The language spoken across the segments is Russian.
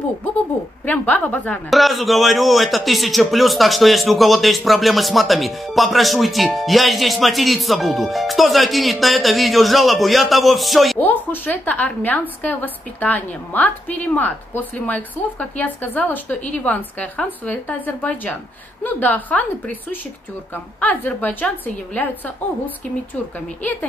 бу-бу-бу, бу-бу-бу. Прям баба базарная. Сразу говорю, это тысяча плюс, так что если у кого-то есть проблемы с матами, попрошу идти. Я здесь материться буду. Кто закинет на это видео жалобу, я того все... Ох уж это армянское воспитание. Мат-перемат. После моих слов, как я сказала, что Ириванское ханство это Азербайджан. Ну да, ханы присущи к тюркам, а азербайджанцы являются огузскими тюрками. И это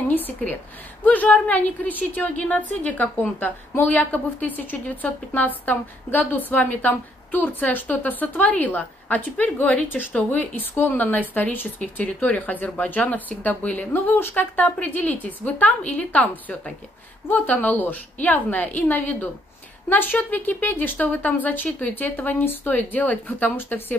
не секрет. Вы же, армяне, кричите о геноциде каком-то, мол, якобы в 1915 году с вами там Турция что-то сотворила, а теперь говорите, что вы исконно на исторических территориях Азербайджана всегда были. Ну вы уж как-то определитесь, вы там или там все-таки. Вот она ложь, явная и на виду. Насчет Википедии, что вы там зачитываете, этого не стоит делать, потому что все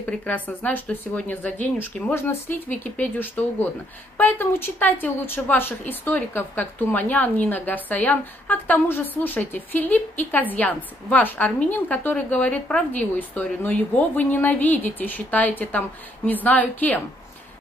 прекрасно знают, что сегодня за денежки можно слить в Википедию что угодно. Поэтому читайте лучше ваших историков, как Туманян, Нина Гарсаян, а к тому же слушайте Филипп и Казьянц, ваш армянин, который говорит правдивую историю, но его вы ненавидите, считаете там не знаю кем.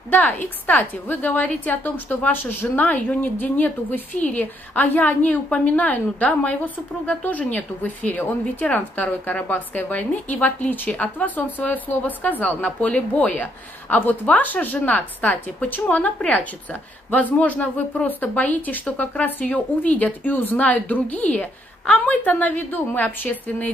Да, и кстати, вы говорите о том, что ваша жена, ее нигде нету в эфире, а я о ней упоминаю, ну да, моего супруга тоже нету в эфире, он ветеран Второй Карабахской войны, и в отличие от вас он свое слово сказал на поле боя. А вот ваша жена, кстати, почему она прячется? Возможно, вы просто боитесь, что как раз ее увидят и узнают другие, а мы-то на виду, мы общественные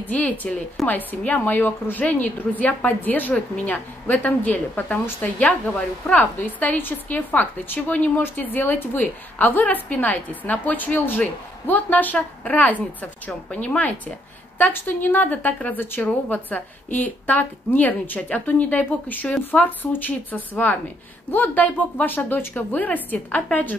деятели. Моя семья, мое окружение и друзья поддерживают меня в этом деле, потому что я говорю правду, исторические факты, чего не можете сделать вы, а вы распинаетесь на почве лжи. Вот наша разница в чем, понимаете? Так что не надо так разочаровываться и так нервничать, а то, не дай бог, еще инфаркт случится с вами. Вот, дай бог, ваша дочка вырастет, опять же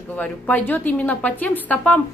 говорю, пойдет именно по тем стопам,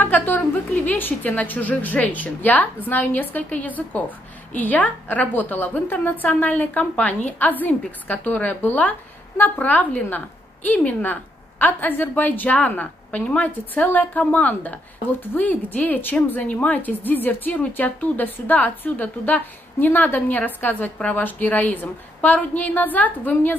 по которым вы клевещете на чужих женщин. Я знаю несколько языков. И я работала в интернациональной компании Азимпикс, которая была направлена именно от Азербайджана. Понимаете, целая команда. Вот вы где, чем занимаетесь, дезертируете оттуда, сюда, отсюда, туда. Не надо мне рассказывать про ваш героизм. Пару дней назад вы мне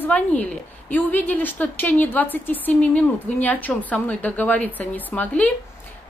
звонили и увидели, что в течение 27 минут вы ни о чем со мной договориться не смогли.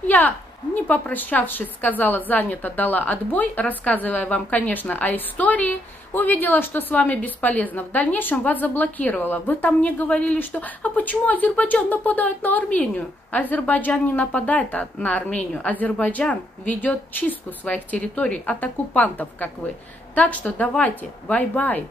Я, не попрощавшись, сказала занято, дала отбой, рассказывая вам, конечно, о истории. Увидела, что с вами бесполезно. В дальнейшем вас заблокировала. Вы там мне говорили, что «А почему Азербайджан нападает на Армению?» Азербайджан не нападает на Армению. Азербайджан ведет чистку своих территорий от оккупантов, как вы. Так что давайте, bye-bye.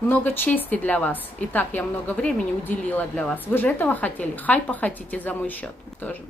Много чести для вас. И так я много времени уделила для вас. Вы же этого хотели? Хайпа хотите за мой счет? Тоже.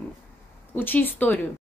Учи историю.